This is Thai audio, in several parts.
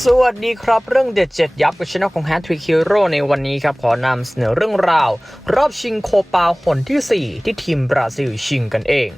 สวัสดีครับเรื่องเด็ดเจ็ดยับกับช่องของ h a t t r i c k Hero ในวันนี้ครับ ขอนำเสนอเรื่องราว รอบชิงโคปาหนที่ 4 ที่ทีมบราซิลชิงกันเอง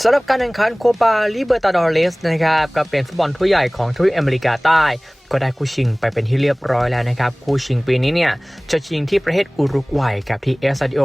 สำหรับการแข่งขันโคปาลิเบอร์ตาดอเรสนะครับก็เป็นฟุตบอลทั่วใหญ่ของทวีปอเมริกาใต้ ก็ได้คู่ชิงไปเป็นที่เรียบร้อยแล้วนะครับ คู่ชิงปีนี้เนี่ย จะชิงที่ประเทศอุรุกวัยกับที่เอสซาดิโอ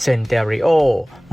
เซนเตริโอ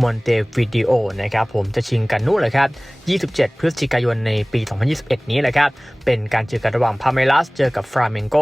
มอนเตวิดิโอนะครับผมจะชิงกันนู่นเลยครับ 27 พฤศจิกายนในปี 2021 นี้แหละครับ เป็นการเจอกันระหว่างพาเมลัสเจอกับฟราเมนโก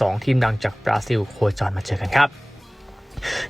สองทีมดังจากบราซิลโคจรมาเจอกันครับ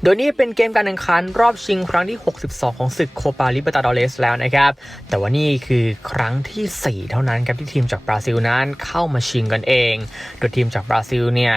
โดยนี้เป็นเกมการแข่งขันรอบชิงครั้งที่ 62 ของศึกโคปาลิเบตาดอเลสแล้วนะครับ แต่ว่านี่คือครั้งที่ 4 เท่านั้นครับที่ทีมจากบราซิลนั้นเข้ามาชิงกันเอง โดยทีมจากบราซิลเนี่ย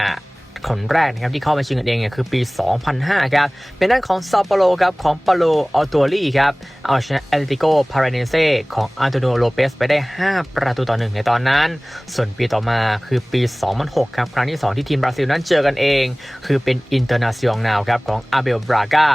คนแรกนะครับที่เข้ามาชิงกันเองเนี่ยคือปี 2005 ครับเป็นด้านของซาเปโลครับของปาโลอัลตัวลีครับเอาชนะเอตเลติโกพาราเนเซของอันโตโนโลเปสไปได้ 5 ประตูต่อหนึ่งในตอนนั้น ส่วนปีต่อมาคือปี 2006 ครับครั้งที่ 2 ที่ทีมบราซิลนั้นเจอกันเอง คือเป็นอินเตอร์นาซิองนาลครับของอาเบลบรากา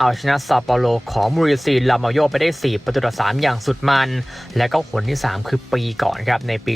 เอาชนะซาเปโลของมูริซีลามาโยไปได้ 4 ประตูต่อ 3 อย่างสุดมัน และก็ผลที่ 3 คือปีก่อนครับในปี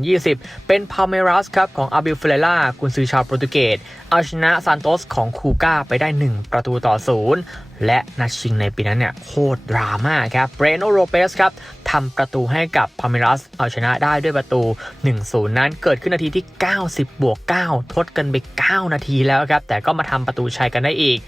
2020 เป็นพาเมรัสครับของอาบิลเฟเรล่ากุนซือชาวโปรตุเกสเอาชนะซานโตสของคูก้าไปได้ 1 ประตูต่อศูนย์และนัดชิงในปีนั้นเนี่ยโคตรดราม่าครับเบรโนโรเปสครับทำประตูให้กับพาเมรัสเอาชนะได้ด้วยประตู 1-0 นั้นเกิดขึ้นนาทีที่ 90 บวก 9 ทดกันไป 9 นาทีแล้วครับ แต่ก็มาทำประตูชัยกันได้อีก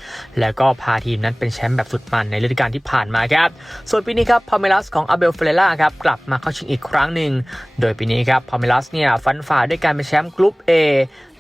แล้วก็พาทีมนั้นเป็นแชมป์แบบสุดมันในฤดูกาลที่ผ่านมาครับ ส่วนปีนี้ครับพาเมรัสของอาเบลเฟเรล่าครับกลับมาเข้าชิงอีกครั้งหนึ่ง โดยปีนี้ครับพาเมรัสเนี่ยฟันฝ่าด้วยการเป็นแชมป์กลุ่ม A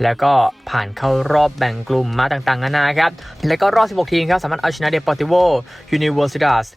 แล้วก็ผ่านเข้ารอบแบ่งกลุ่มมาต่างๆนานาครับแล้วก็รอบ 16 ทีมครับสามารถเอาชนะเดปอร์ติโวยูนิเวอร์ซิดัส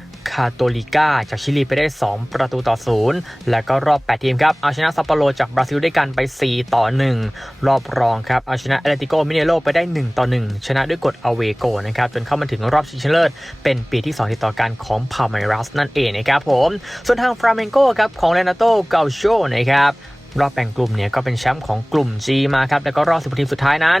คาโตลิก้าจากชิลีไปได้ 2 ประตูต่อ 0 แล้วก็รอบ 8 ทีมครับ เอาชนะซัปโปโรจากบราซิลด้วยกันไป 4 ต่อ 1 รอบรองครับ เอาชนะเอเลติโกมิเนโรไปได้ 1 ต่อ 1 ชนะด้วยกฎอเวโกนะครับ จนเข้ามาถึงรอบชิงชนะเลิศ เป็นปีที่ 2 ติดต่อกันของพาเมรัสนั่นเองนะครับผม ส่วนทางฟราเมนโกครับของเรนาโตเกาโชนะครับ รอบแบ่งกลุ่มเนี่ยก็เป็นแชมป์ของกลุ่ม G มาครับ แล้วก็รอบสิบทีมสุดท้ายนั้น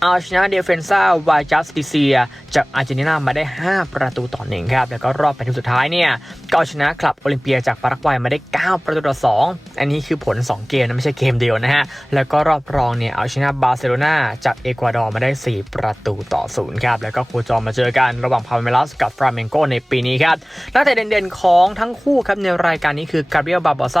เอาชนะเดฟเฟนซ่าวาจัสติเซีย จากอาร์เจนตินามาได้ 5 ประตูต่อหนึ่งครับ แล้วก็รอบแปดทีมสุดท้ายเนี่ยก็เอาชนะคลับโอลิมเปียจากปารากวัยมาได้ 9 ประตูต่อ 2 อันนี้คือผล 2 เกมนะไม่ใช่เกมเดียวนะฮะ แล้วก็รอบรองเนี่ยเอาชนะบาร์เซโลนาจากเอกวาดอร์มาได้ 4 ประตูต่อศูนย์ครับ แล้วก็โคจรมาเจอกันระหว่างพาเมลัสกับฟราเมนโกในปีนี้ครับนักเตะเด่นๆของทั้งคู่ครับในรายการนี้คือกาเบรียลบาบอซ่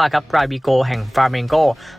าครับปราบิโกแห่งฟราเมนโก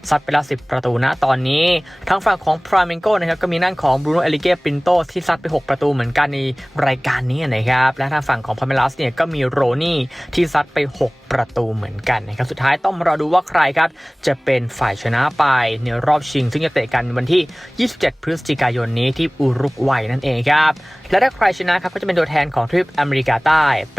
ซัดไปแล้ว 10 ประตูนะตอนนี้ทางฝั่งของพราเมนโกนะครับก็มีนั่นของบรูโนเอลิเกปินโตที่ซัดไป 6 ประตูเหมือนกันในรายการนี้นะครับและทางฝั่งของพาเมลัสเนี่ยก็มีโรนี่ที่ซัดไป 6 ประตูเหมือนกันนะครับสุดท้ายต้องรอดูว่าใครครับ จะเป็นฝ่ายชนะไปในรอบชิง ซึ่งจะเตะกันวันที่ 27 พฤศจิกายนนี้ที่อุรุกวัยนั่นเองครับและถ้าใครชนะครับก็จะเป็นตัวแทนของทวีปอเมริกาใต้ไป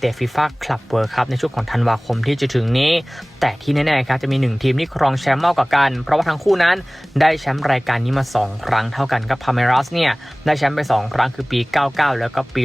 เตะฟีฟ่าคลับเวิร์คัพในช่วงของธันวาคมที่จะถึงนี้ แต่ที่แน่ๆครับจะมีหนึ่งทีมที่ครองแชมป์มากกว่ากัน เพราะว่าทั้งคู่นั้นได้แชมป์รายการนี้มา 2 ครั้งเท่ากันครับพาเมรัสเนี่ยได้แชมป์ไป 2 ครั้งคือปี 99 แล้วก็ปี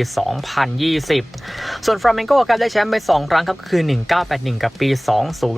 2020 ส่วนฟราเมนโกครับได้แชมป์ไป 2 ครั้งครับก็คือ 1981กับปี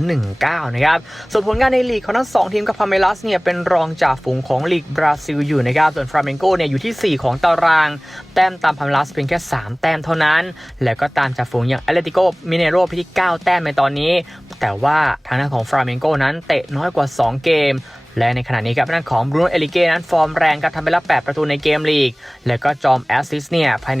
2019 นะครับ ส่วนผลงานในลีกของทั้ง 2 ทีมกับพาเมลัสเนี่ยเป็นรองจากฝูงของลีกบราซิลอยู่นะครับ ส่วนฟราเมนโกเนี่ยอยู่ที่ 4 ของตาราง แต้มตามพาเมลัสเพียงแค่ 3 แต้มเท่านั้น แล้วก็ตามจากฝูงอย่างเอเลติโกมิเนโรที่ 9 แต้มในตอนนี้ แต่ว่าทางด้านของฟราเมนโกนั้นเตะน้อยกว่า 2 เกม และในขณะนี้ครับด้านของบรูโนเอลิเกนั้นฟอร์มแรงครับทำไปแล้ว 8 ประตูในเกมลีก แล้วก็จอมแอสซิสต์เนี่ยภายใ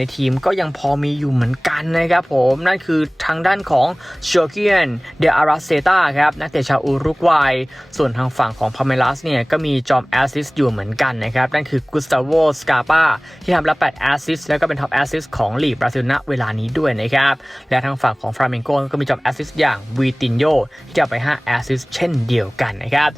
นทีมก็ยังพอมีอยู่เหมือนกันนะครับผม นั่นคือทางด้านของโชเกียนเดอาราเซตาครับนักเตะชาวอุรุกวัย ส่วนทางฝั่งของพาเมลัสเนี่ยก็มีจอมแอสซิสต์อยู่เหมือนกันนะครับนั่นคือกุสตาโวสกาปาที่ทำแล้ว8แอสซิสต์แล้วก็เป็นท็อปแอสซิสต์ของลีกบราซิลณเวลานี้ด้วยนะครับและทางฝั่งของฟราเมนโกก็มีจอมแอสซิสต์อย่างวีตินโยที่เอาไป5แอสซิสเช่นเดียวกันนะครับ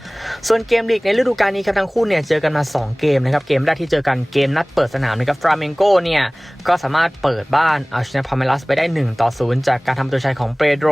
ส่วนเกมลีกในฤดูกาลนี้ครับทั้งคู่เนี่ยเจอกันมา 2 เกมนะครับเกมแรกที่เจอกันเกมนัดเปิดสนามนะครับฟราเมนโกเนี่ยก็สามารถเปิดบ้านเอาชนะพาเมลัสไปได้ 1 ต่อ 0 จากการทำตัวชัยของเปโดร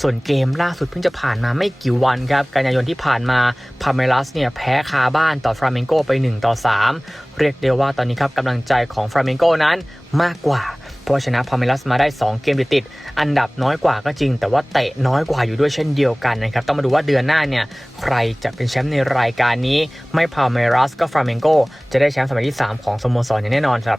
ส่วนเกมล่าสุดเพิ่งจะผ่านมาไม่กี่วันครับกันยายนที่ผ่านมาพาเมลัสเนี่ยแพ้คาบ้านต่อฟราเมนโกไป 1 ต่อ 3 เรียกได้ว่าตอนนี้ครับกำลังใจของฟราเมงโกนั้นมากกว่า เพราะชนะพาเมลัสมาได้ 2 เกมติดๆอันดับน้อยกว่าก็จริง แต่ว่าเตะน้อยกว่าอยู่ด้วยเช่นเดียวกันนะครับ ต้องมาดูว่าเดือนหน้าเนี่ย ใครจะเป็นแชมป์ในรายการนี้ ไม่พาเมลัสก็ฟราเมงโกจะได้แชมป์สมัยที่ 3 ของสโมสรอย่างแน่นอนสำหรั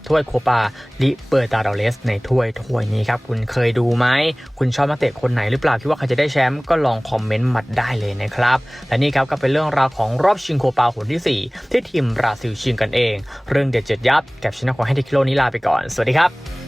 บถ้วยโคปาลิเบอร์ตาดอเลสในถ้วยถ้วยนี้ครับคุณเคยดูไหมคุณชอบนักเตะคนไหนหรือเปล่าคิดว่าใครจะได้แชมป์ก็ลองคอมเมนต์มาได้เลยนะครับและนี่ครับก็เป็นเรื่องราวของรอบชิงโคปาหนที่ 4 ที่ทีมบราซิลชิงกันเอง เรื่องเด็ดเจ็ดยับกับชนะของให้ทิคิโลนี้ลาไปก่อน สวัสดีครับ